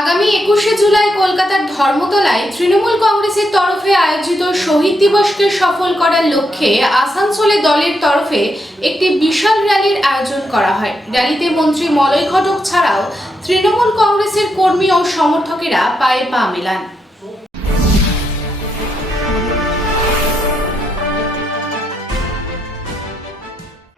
আগামী একুশে জুলাই কলকাতার ধর্মতলায় তৃণমূল কংগ্রেসের তরফে আয়োজিত শহীদ দিবসকে সফল করার লক্ষ্যে আসানসোলে দলের তরফে একটি বিশাল র্যালির আয়োজন করা হয়। র্যালিতে মন্ত্রী মলয় ঘটক ছাড়াও তৃণমূল কংগ্রেসের কর্মী ও সমর্থকেরা পায়ে পা মেলান।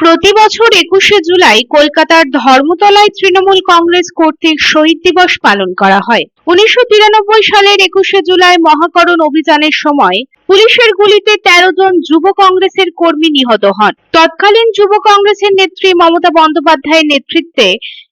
প্রতি বছর একুশে জুলাই কলকাতার ধর্মতলায় তৃণমূল কংগ্রেস কর্তৃক শহীদ দিবস পালন করা হয়। উনিশশো তিরানব্বই সালের একুশে জুলাই মহাকরণ অভিযানের সময় পুলিশের গুলিতে তেরো জন যুব কংগ্রেসের কর্মী নিহত হন। তৎকালীন যুব কংগ্রেসের নেত্রী মমতা বন্দ্যোপাধ্যায়ের নেতৃত্বে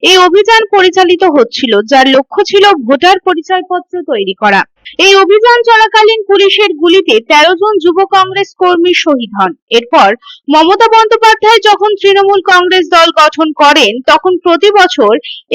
এই অভিযান পরিচালিত হচ্ছিল, যার লক্ষ্য ছিল ভোটার পরিচয়পত্র তৈরি করা। এই অভিযান চলাকালীন পুলিশের গুলিতে তেরো জন যুব কংগ্রেস কর্মী শহীদ হন। এরপর মমতা বন্দ্যোপাধ্যায় যখন তৃণমূল কংগ্রেস দল গঠন করেন, তখন প্রতি বছর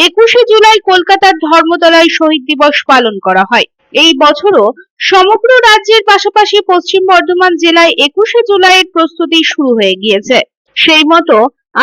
একুশে জুলাই কলকাতার ধর্মতলায় শহীদ দিবস পালন করা হয়। এই বছরও সমগ্র রাজ্যের পাশাপাশি পশ্চিম বর্ধমান জেলায় একুশে জুলাইয়ের প্রস্তুতি শুরু হয়ে গিয়েছে। সেই মতো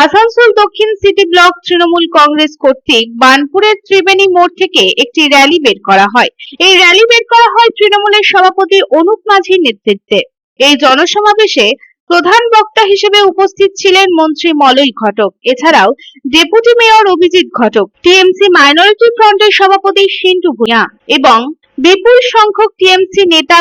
আসানসোল দক্ষিণ সিটি ব্লক তৃণমূল কংগ্রেস কর্তৃক বানপুরের ত্রিবেণী মোড় থেকে একটি র্যালি বের করা হয়। এই র্যালি বের করা হয় তৃণমূলের সভাপতি অনুপ মাঝির নেতৃত্বে। এই জনসমাবেশে প্রধান বক্তা হিসেবে উপস্থিত ছিলেন মন্ত্রী মলয় ঘটক, এছাড়াও deputy mayor Abhijit Ghatak, TMC minority ফ্রন্টের সভাপতি সিন্টু ভূঁইয়া এবং বিপুল সংখ্যক টিএমসি নেতা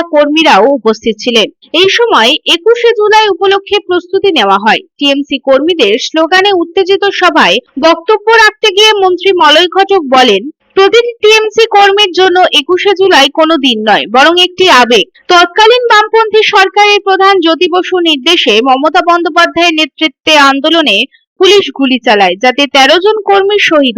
কর্মীরাও উপস্থিত ছিলেন। এই সময় একুশে জুলাই উপলক্ষে প্রস্তুতি নেওয়া হয়। টিএমসি কর্মীদের স্লোগানে উত্তেজিত সভায় বক্তব্য রাখতে গিয়ে মন্ত্রী মলয় ঘটক বলেন, প্রতিটি টিএমসি কর্মীর জন্য একুশে জুলাই কোনো দিন নয়, বরং একটি আবেগ। তৎকালীন বামপন্থী সরকারের প্রধান জ্যোতি বসু নির্দেশে মমতা বন্দ্যোপাধ্যায়ের নেতৃত্বে আন্দোলনে পুলিশ গুলি চালায় যাতে তেরো জন কর্মী শহীদ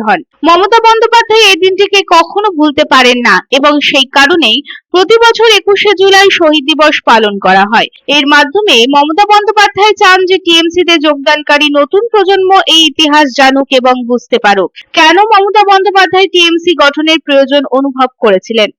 হন। মমতা বন্দ্যোপাধ্যায় এই দিনটিকে কখনো ভুলতে পারেন না এবং সেই কারণেই প্রতি বছর একুশে জুলাই শহীদ দিবস পালন করা হয়। এর মাধ্যমে মমতা বন্দ্যোপাধ্যায় চান যে টিএমসি তে যোগদানকারী নতুন প্রজন্ম এই ইতিহাস জানুক এবং বুঝতে পারুক। কেন মমতা বন্দ্যোপাধ্যায় টিএমসি গঠনের প্রয়োজন অনুভব করেছিলেন?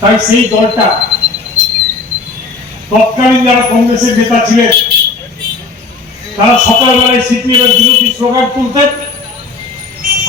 তাই সেই দলটা তৎকালীন যারা কংগ্রেসের নেতা ছিলেন তারা সকালবেলায় সিপিএম এর বিরোধী স্লোগান তুলতেন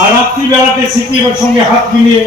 আর রাত্রিবেলাতে সিপিএম এর সঙ্গে হাত মিলিয়ে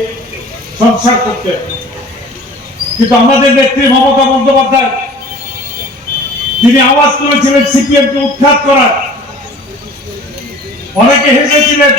সংসার করতেন। কিন্তু আমাদের নেত্রী মমতা বন্দ্যোপাধ্যায়, তিনি আওয়াজ তুলেছিলেন সিপিএম কে উৎখাত করার। অনেকে হেসেছিলেন,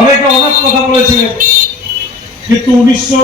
অনেকে অনেক কথা বলেছিলেন। কিন্তু উনিশশো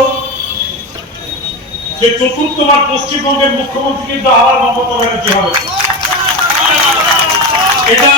যে চতুর্থবার পশ্চিমবঙ্গের মুখ্যমন্ত্রী কিন্তু আবার মমতা ব্যানার্জি হবে এটা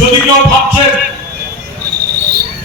যদি কেউ ভাবছেন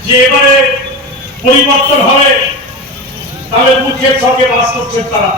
যে এবারে পরিবর্তন হবে তাহলে মুখের সঙ্গে বাস করছেন তারা।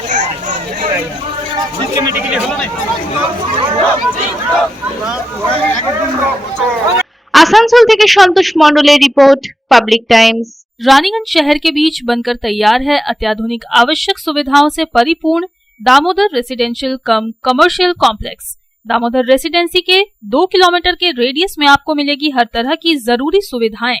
আসানসোল থেকে সন্তোষ মণ্ডলের রিপোর্ট পাবলিক টাইমস रानीगंज शहर के बीच बनकर तैयार है अत्याधुनिक आवश्यक सुविधाओं से परिपूर्ण Damodar residential cum commercial complex Damodar residency के दो किलोमीटर के रेडियस में आपको मिलेगी हर तरह की जरूरी सुविधाएं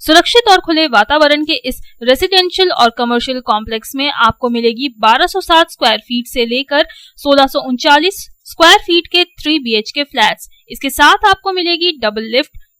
सुरक्षित और खुले वातावरण के इस रेसिडेंशियल और कमर्शियल कॉम्प्लेक्स में आपको मिलेगी 1260 स्क्वायर फीट से लेकर सोलह स्क्वायर फीट के थ्री बी के फ्लैट्स इसके साथ आपको मिलेगी डबल लिफ्ट